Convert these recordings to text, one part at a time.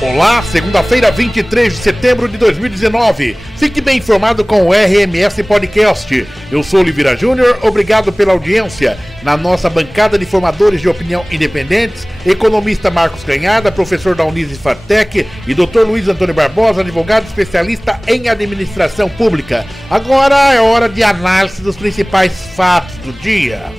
Olá, segunda-feira, 23 de setembro de 2019. Fique bem informado com o RMS Podcast. Eu sou Oliveira Júnior, obrigado pela audiência. Na nossa bancada de formadores de opinião independentes, economista Marcos Canhada, professor da Unise Fatec e Dr. Luiz Antônio Barbosa, advogado especialista em administração pública. Agora é hora de análise dos principais fatos do dia.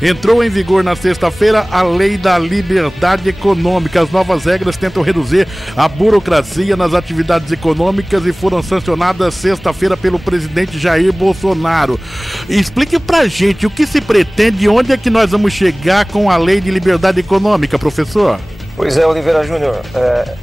Entrou em vigor na sexta-feira a Lei da Liberdade Econômica. As novas regras tentam reduzir a burocracia nas atividades econômicas e foram sancionadas sexta-feira pelo presidente Jair Bolsonaro. Explique pra gente o que se pretende e onde é que nós vamos chegar com a Lei de Liberdade Econômica, professor? Pois é, Oliveira Júnior. É,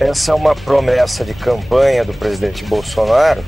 essa é uma promessa de campanha do presidente Bolsonaro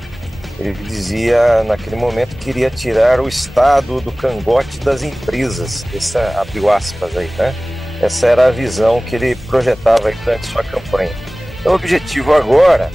ele dizia naquele momento que iria tirar o Estado do cangote das empresas. Essa abriu aspas aí, né? Essa era a visão que ele projetava durante sua campanha. Então, o objetivo agora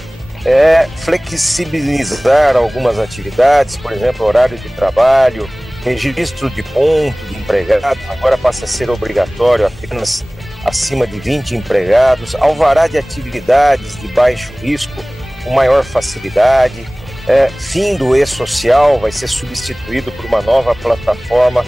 é flexibilizar algumas atividades, por exemplo, horário de trabalho, registro de ponto de empregados, agora passa a ser obrigatório apenas acima de 20 empregados, alvará de atividades de baixo risco com maior facilidade, é, fim do e-social vai ser substituído por uma nova plataforma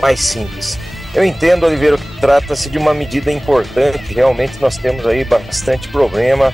mais simples. Eu entendo, Oliveira, que trata-se de uma medida importante. Realmente nós temos aí bastante problema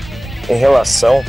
em relação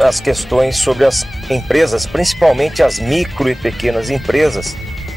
às questões sobre as empresas, principalmente as micro e pequenas empresas,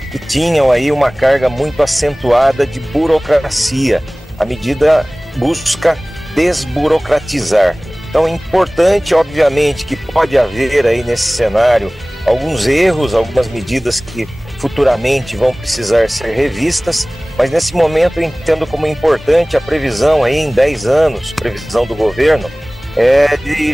que tinham aí uma carga muito acentuada de burocracia. A medida busca desburocratizar. Então, é importante, obviamente, que pode haver aí nesse cenário alguns erros, algumas medidas que futuramente vão precisar ser revistas, mas nesse momento eu entendo como importante a previsão aí em 10 anos, previsão do governo, é de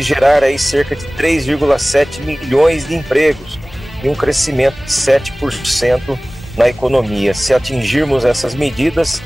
gerar aí cerca de 3,7 milhões de empregos e um crescimento de 7% na economia. Se atingirmos essas medidas,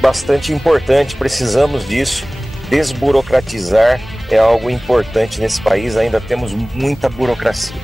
bastante importante, precisamos disso, desburocratizar é algo importante nesse país, ainda temos muita burocracia.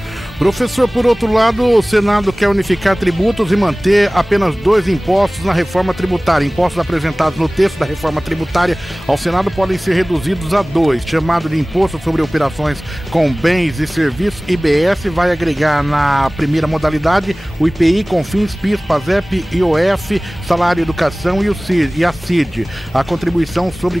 Professor, por outro lado, o Senado quer unificar tributos e manter apenas dois impostos na reforma tributária. Impostos apresentados no texto da reforma tributária ao Senado podem ser reduzidos a dois, chamado de Imposto sobre Operações com Bens e Serviços, IBS, vai agregar na primeira modalidade o IPI, Confins, PIS, PASEP, IOF, Salário Educação e, o CID, e a CID, a contribuição sobre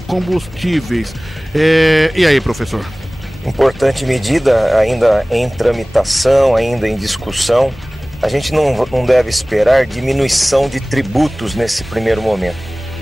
combustíveis. É... E aí, professor? Importante medida ainda em tramitação, ainda em discussão. A gente não, não deve esperar diminuição de tributos nesse primeiro momento.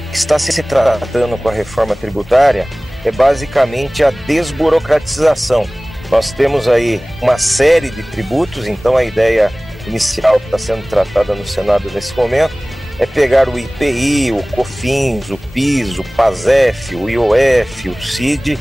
O que está se tratando com a reforma tributária é basicamente a desburocratização. Nós temos aí uma série de tributos, então a ideia inicial que está sendo tratada no Senado nesse momento é pegar o IPI, o COFINS, o PIS, o PASEF, o IOF, o CID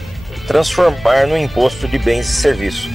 transformar no imposto de bens e serviços.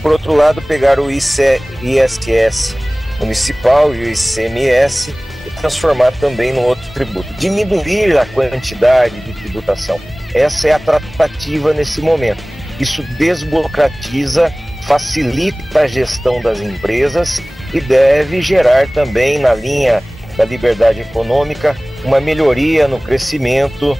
Por outro lado, pegar o IC, ISS municipal e o ICMS e transformar também no outro tributo. Diminuir a quantidade de tributação. Essa é a tratativa nesse momento. Isso desburocratiza, facilita a gestão das empresas e deve gerar também, na linha da liberdade econômica, uma melhoria no crescimento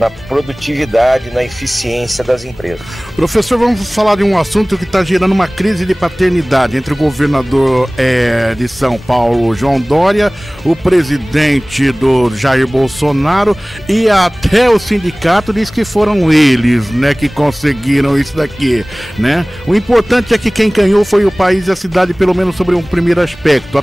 na produtividade, na eficiência das empresas. Professor, vamos falar de um assunto que está gerando uma crise de paternidade entre o governador é, de São Paulo, João Dória, o presidente do Jair Bolsonaro e até o sindicato diz que foram eles, né, que conseguiram isso daqui, né? O importante é que quem ganhou foi o país e a cidade, pelo menos sobre um primeiro aspecto. A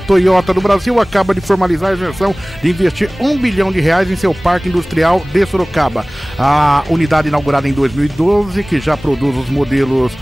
Toyota do Brasil acaba de formalizar a isenção de investir um bilhão de reais em seu parque industrial de Sorocaba. A unidade inaugurada em 2012, que já produz os modelos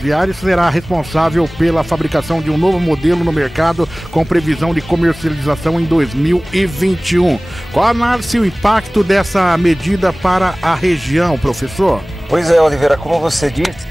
diários, será responsável pela fabricação de um novo modelo no mercado com previsão de comercialização em 2021. Qual a análise e o impacto dessa medida para a região, professor? Pois é, Oliveira, como você disse,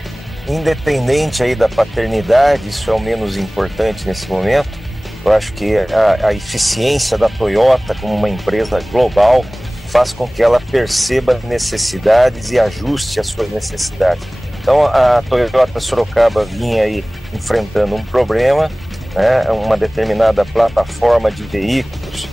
independente aí da paternidade, isso é o menos importante nesse momento. Eu acho que a, a eficiência da Toyota como uma empresa global faz com que ela perceba necessidades e ajuste as suas necessidades. Então a Toyota Sorocaba vinha aí enfrentando um problema, né, uma determinada plataforma de veículos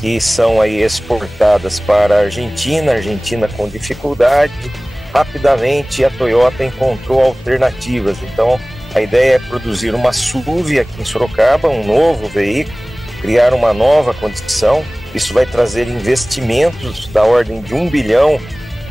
que são aí exportadas para a Argentina, Argentina com dificuldade, rapidamente a Toyota encontrou alternativas. Então, a ideia é produzir uma SUV aqui em Sorocaba, um novo veículo, criar uma nova condição. Isso vai trazer investimentos da ordem de um bilhão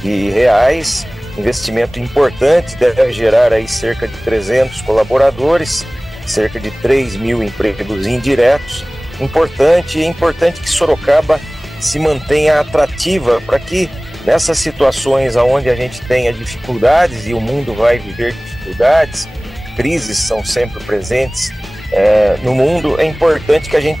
de reais, investimento importante, deve gerar aí cerca de 300 colaboradores, cerca de 3 mil empregos indiretos. Importante, é importante que Sorocaba se mantenha atrativa para que nessas situações onde a gente tenha dificuldades e o mundo vai viver dificuldades, crises são sempre presentes é, no mundo, é importante que a gente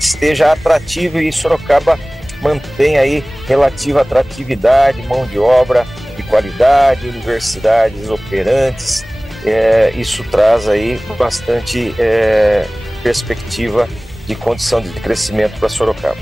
esteja atrativo e Sorocaba mantenha aí relativa atratividade, mão de obra de qualidade, universidades operantes. É, isso traz aí bastante é, perspectiva de condição de crescimento para Sorocaba.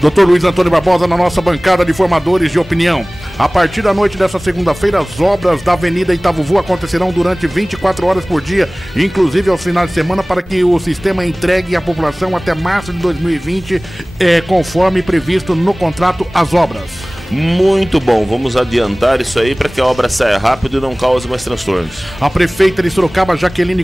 Doutor Luiz Antônio Barbosa, na nossa bancada de formadores de opinião. A partir da noite dessa segunda-feira, as obras da Avenida Itavuvu acontecerão durante 24 horas por dia, inclusive aos finais de semana, para que o sistema entregue à população até março de 2020, é, conforme previsto no contrato as obras. Muito bom, vamos adiantar isso aí para que a obra saia rápido e não cause mais transtornos. A prefeita de Sorocaba, Jaqueline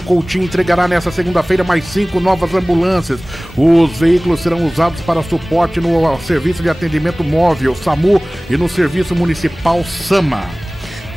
Coutinho, entregará nesta segunda-feira mais cinco novas ambulâncias. Os veículos serão usados para suporte no Serviço de Atendimento Móvel, SAMU, e no Serviço Municipal SAMA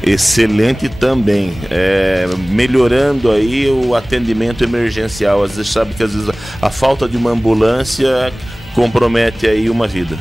excelente também, é, melhorando aí o atendimento emergencial. Às vezes sabe que às vezes a falta de uma ambulância compromete aí uma vida.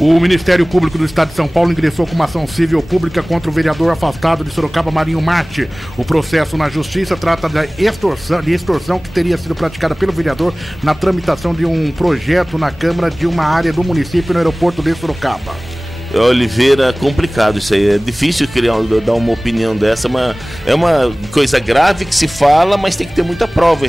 O Ministério Público do Estado de São Paulo ingressou com uma ação civil pública contra o vereador afastado de Sorocaba, Marinho Mate. O processo na Justiça trata de extorsão, de extorsão que teria sido praticada pelo vereador na tramitação de um projeto na Câmara de uma área do município no aeroporto de Sorocaba. Oliveira, complicado isso aí. É difícil criar, dar uma opinião dessa, mas é uma coisa grave que se fala, mas tem que ter muita prova em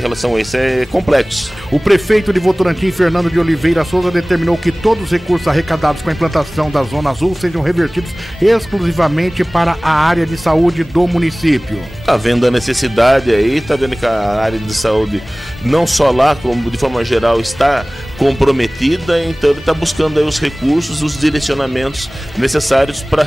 relação a isso. É complexo. O prefeito de Votorantim, Fernando de Oliveira Souza, determinou que todos os recursos arrecadados com a implantação da Zona Azul sejam revertidos exclusivamente para a área de saúde do município. Tá vendo a necessidade aí, tá vendo que a área de saúde, não só lá, como de forma geral, está comprometida, então ele está buscando aí os recursos, os direcionamentos necessários para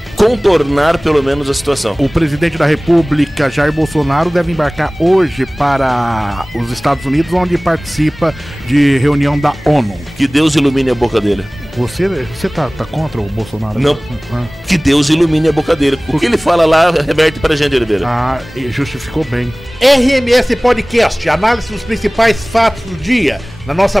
contornar pelo menos a situação. O presidente da República, Jair Bolsonaro, deve embarcar hoje para os Estados Unidos, onde participa de reunião da ONU. Que Deus ilumine a boca dele. Você, você tá, tá contra o Bolsonaro? Não. Ah. Que Deus ilumine a boca dele. O que ele fala lá reverte pra gente, Oliveira. Ah, justificou bem. RMS Podcast, análise dos principais fatos do dia. Na nossa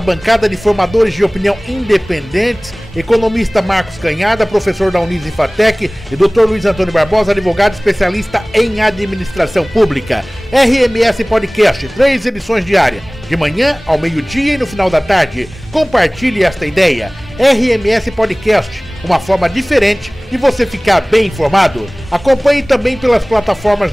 bancada de formadores de opinião independentes, economista Marcos Canhada, professor da Unis Fatec e Dr. Luiz Antônio Barbosa, advogado especialista em administração pública. RMS Podcast, três edições diárias, de manhã ao meio-dia e no final da tarde. Compartilhe esta ideia. RMS Podcast, uma forma diferente de você ficar bem informado. Acompanhe também pelas plataformas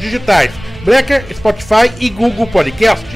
digitais Breaker, Spotify e Google Podcast.